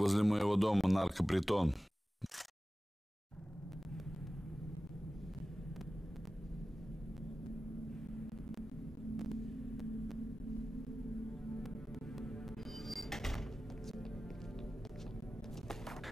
Возле моего дома наркопритон.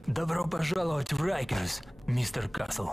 Добро пожаловать в Райкерс, мистер Касл.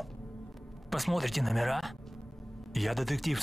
Посмотрите номера? Я детектив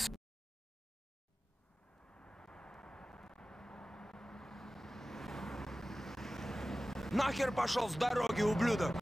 Нахер пошел с дороги, ублюдок!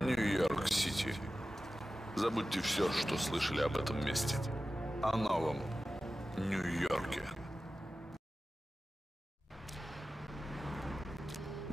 Нью-Йорк-Сити. Забудьте все, что слышали об этом месте. О новом Нью-Йорке.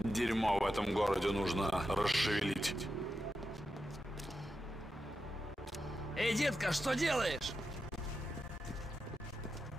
Дерьмо в этом городе нужно расшевелить. Эй, детка, что делаешь?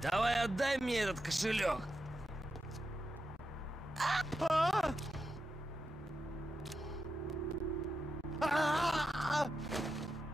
Давай отдай мне этот кошелек.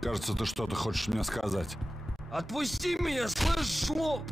Кажется, ты что-то хочешь мне сказать. Отпусти меня, жлоб!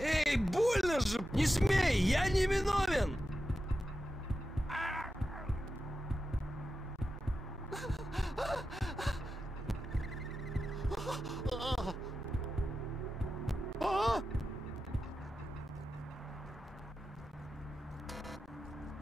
Эй, больно же! Не смей, я не виновен!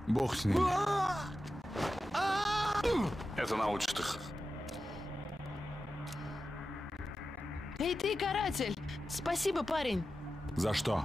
Бог с ними. Это научит их. Эй, ты, каратель! Спасибо, парень, За что?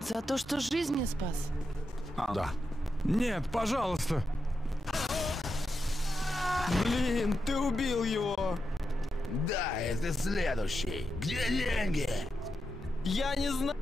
за то, что жизнь мне спас. А, да. Нет, пожалуйста! Блин, ты убил его! Да, это следующий. Где деньги? Я не знаю...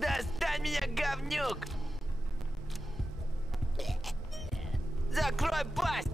Достань меня, говнюк! Закрой пасть!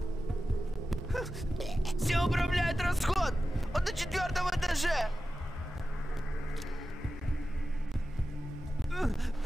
Все управляет расход! Он на четвертом этаже!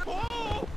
Эй,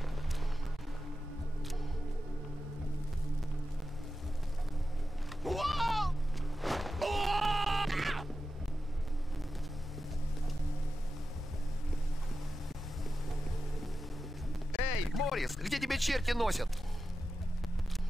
черти носят?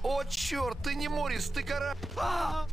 О, черт, ты не Морис, ты кора... А!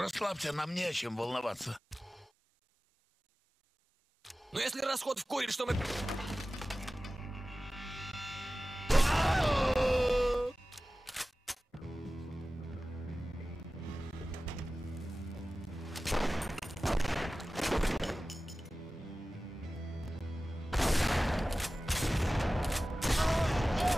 Расслабься, нам не о чем волноваться. Но если расход в коре, что мы...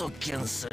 即見す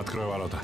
Открой ворота.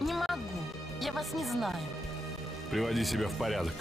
Не могу. Я вас не знаю. Приводи себя в порядок.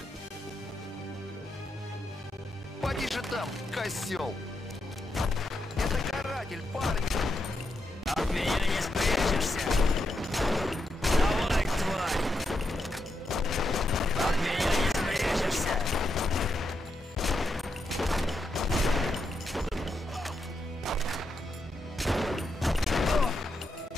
Поди же там, козел!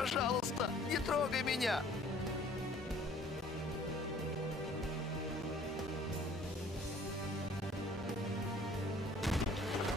Пожалуйста, не трогай меня!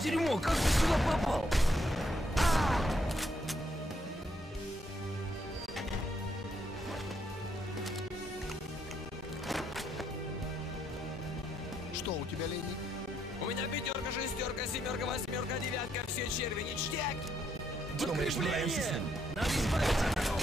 Дерьмо, как ты сюда попал? Справимся Надо избавиться от этого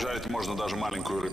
Жарить можно даже маленькую рыбку.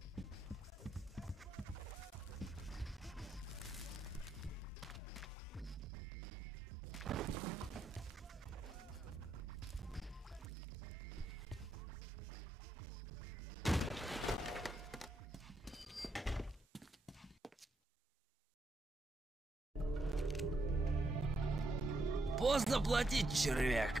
Поздно платить, червяк.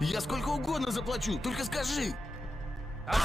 Я сколько угодно заплачу, только скажи! Ох,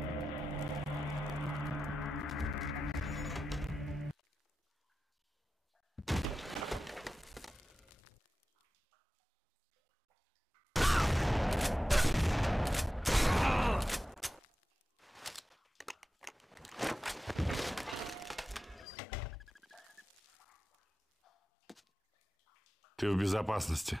Ты в безопасности.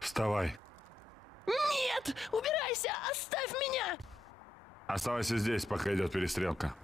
Вставай. Нет! Убирайся! Оставь меня! Оставайся здесь, пока идет перестрелка.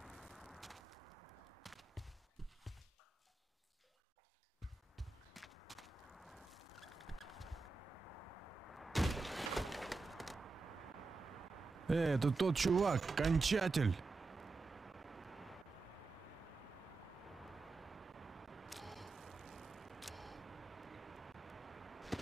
Эй, это тот чувак, кончатель.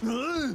А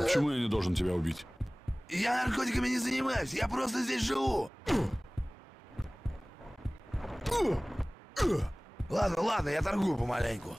почему я не должен тебя убить? Я наркотиками не занимаюсь, я просто здесь живу. Ладно, ладно, я торгую помаленьку.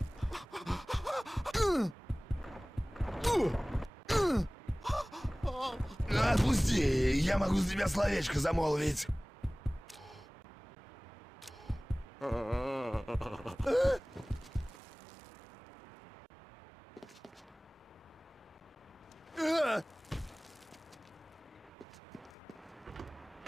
Отпусти, я могу с тебя словечко замолвить.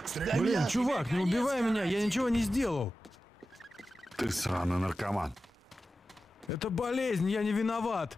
Стреляй в Блин, меня. чувак, не убивай меня, я ничего не сделал. Ты сраный наркоман. Это болезнь, я не виноват.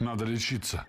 Надо лечиться.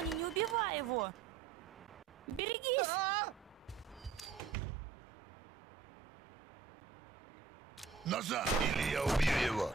Тони, не убивай его! Берегись! Назад, или я убью его.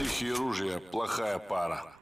Психи и ружья – плохая пара.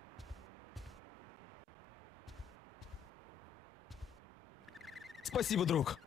Спасибо, друг.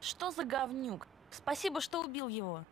Что за говнюк? Спасибо, что убил его.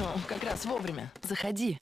Ну, раз вовремя. Заходи.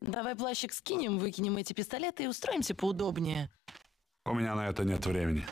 Давай плащик скинем, выкинем эти пистолеты и устроимся поудобнее. У меня на это нет времени.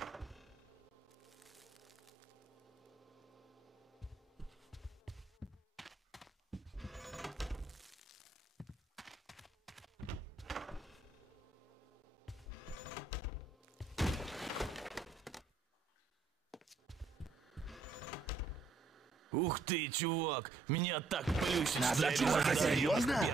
Ух ты, чувак, меня так плющит, А что я чувака решил серьезно?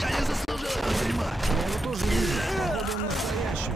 Я не заслужил этого дерьма. Я его тоже вижу, походу он настоящий.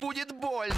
будет больно.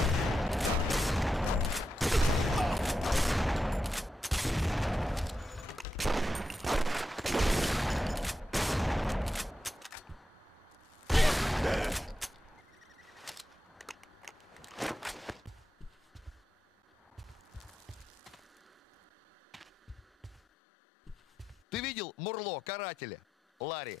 Ты видел Мурло, карателя? Ларри,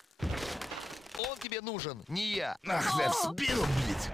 он тебе нужен, не я. Ах, ты в спину, блядь!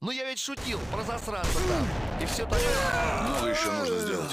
Ну я ведь шутил про засранца там. И все такое. Много еще нужно сделать.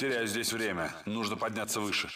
Теряю здесь время. Нужно подняться выше.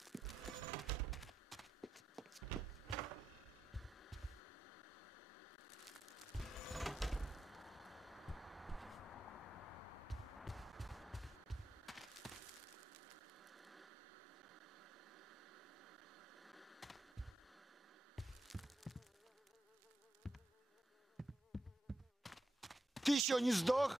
Ты еще не сдох?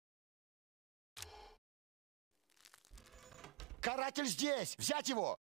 Каратель здесь! Взять его!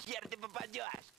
Хер ты попадешь.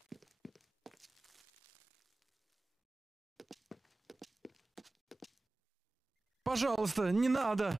Пожалуйста, не надо!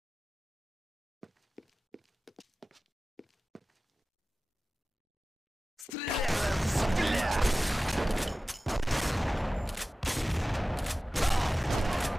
Ты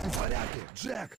в порядке, Джек?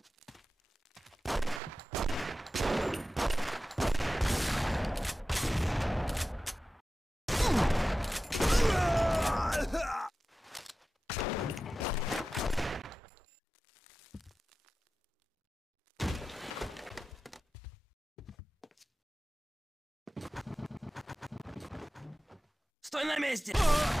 Стой на месте!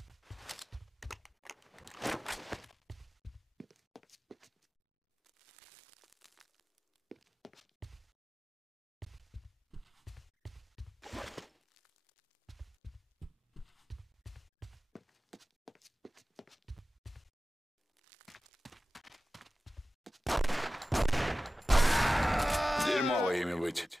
Дерьмово ими быть.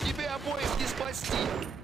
Тебе обоих не спасти.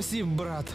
Спасибо, брат.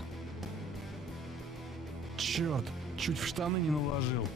Черт, чуть в штаны не наложил.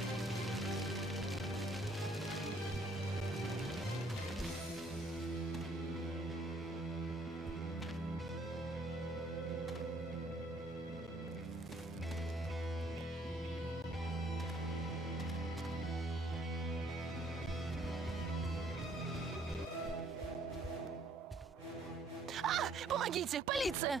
А, помогите, полиция!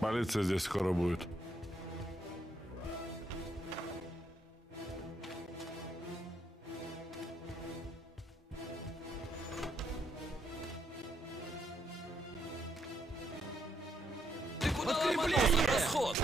Полиция здесь скоро будет. Ты куда ломанулся, расход?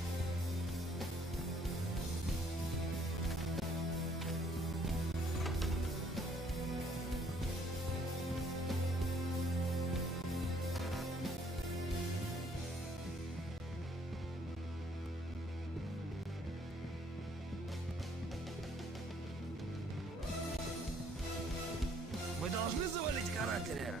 Завалить карателя?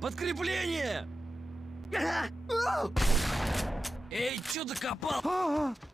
Подкрепление! Эй, чё докопал? Назад я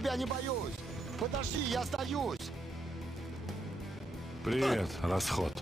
тебя не боюсь. Подожди, я сдаюсь. Привет, расход.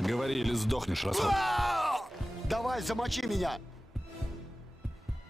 Говори или сдохнешь, расход. Давай, замочи меня.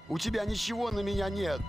У тебя ничего на меня нет.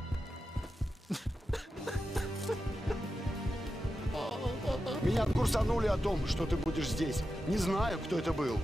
Меня курсанули о том, что ты будешь здесь. Не знаю, кто это был.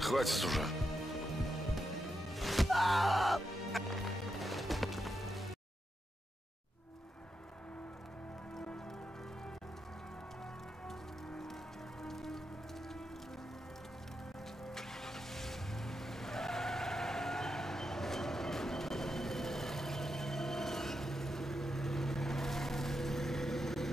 Хватит уже.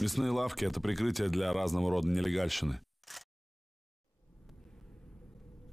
Мясные лавки – это прикрытие для разного рода нелегальщины.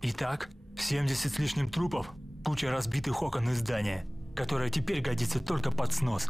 Итак, 70 с лишним трупов, куча разбитых окон и здания, которое теперь годится только под снос.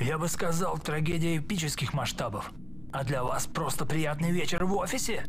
Я бы сказал, трагедия эпических масштабов. А для вас просто приятный вечер в офисе?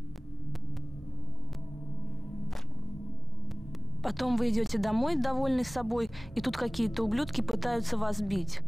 Потом вы идете домой, довольный собой, и тут какие-то ублюдки пытаются вас бить.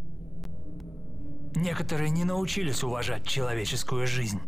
Некоторые не научились уважать человеческую жизнь.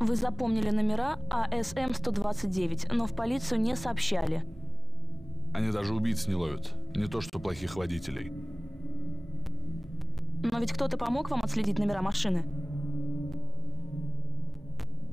Вы запомнили номера А АСМ-129, но в полицию не сообщали. Они даже убийц не ловят. Не то что плохих водителей. Но ведь кто-то помог вам отследить номера машины?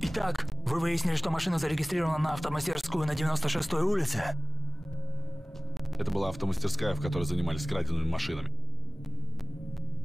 Итак, вы выяснили, что машина зарегистрирована на автомастерскую на 96-й улице? Это была автомастерская, в которой занимались краденными машинами.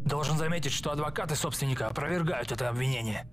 Должен заметить, что адвокаты собственника опровергают это обвинение.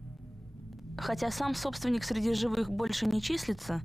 Хотя сам собственник среди живых больше не числится,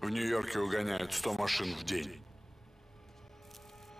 В Нью-Йорке угоняют 100 машин в день.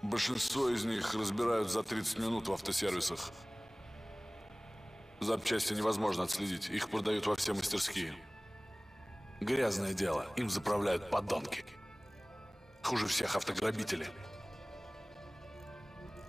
Большинство из них разбирают за 30 минут в автосервисах. Запчасти невозможно отследить, их продают во все мастерские. Грязное дело, им заправляют подонки. Хуже всех автограбители.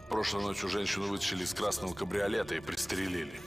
Прошлой ночью женщину вытащили из красного кабриолета и пристрелили.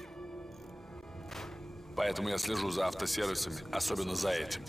Поэтому я слежу за автосервисами, особенно за этим.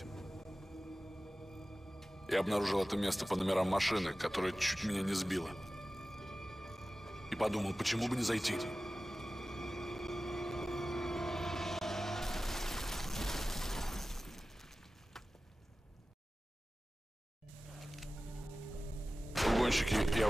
Я обнаружил это место по номерам машины, которая чуть меня не сбила. И подумал, почему бы не зайти?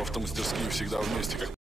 И автомастерские всегда вместе, как